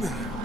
Ugh.